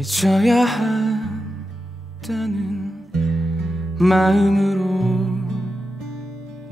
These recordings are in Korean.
잊어야 한다는 마음으로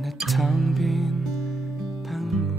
내 텅 빈 방문을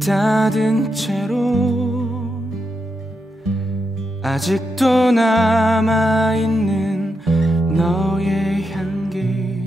닫은 채로 아직도 남아있는 너의 향기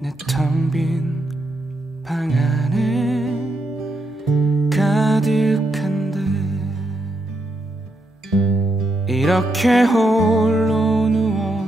내 텅 빈 방 안에 가득 이렇게 홀로 누워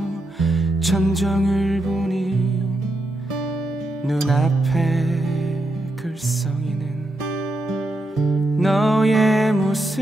천정을 보니 눈앞에 글썽이는 너의 모습.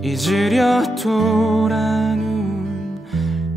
잊으려 돌아눈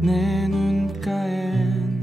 내 눈가엔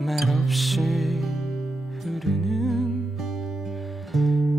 말없이 흐르는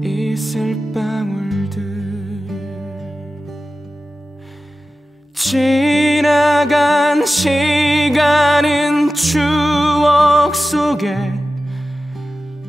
이슬방울 지나간 시간은 추억 속에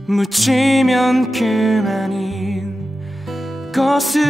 묻히면 그만인 것을.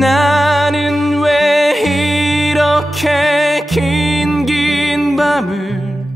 나는 왜 이렇게 긴 긴 밤을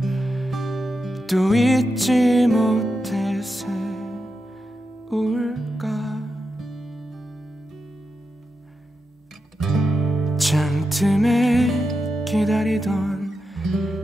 또 잊지 못해 세울까 기다리던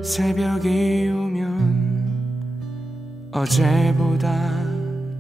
새벽이 오면 어제보다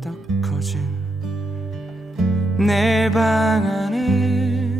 더 커진 내 방 안에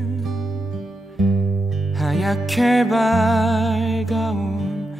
하얗게 밝아온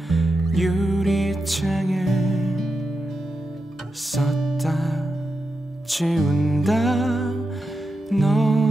유리창에 썼다 지운다. 널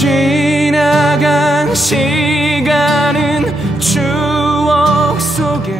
지나간 시간은 추억 속에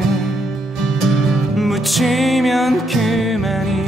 묻히면 그만인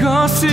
것을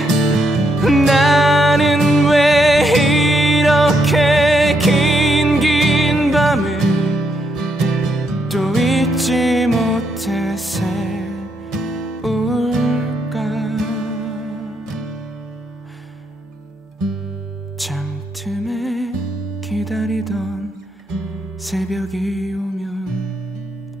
새벽이 오면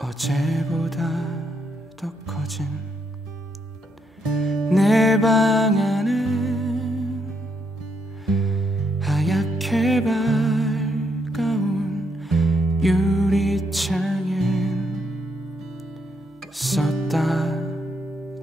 어제보다 더 커진 내 방 안에 하얗게 밝아온 유리창엔 썼다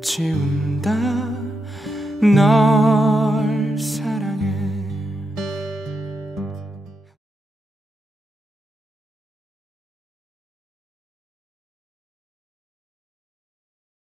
지운다. 널